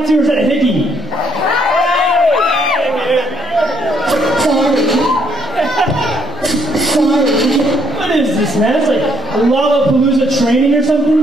Nazi or is that hickey? Sorry. Sorry. What is this, man? It's like Lollapalooza training or something?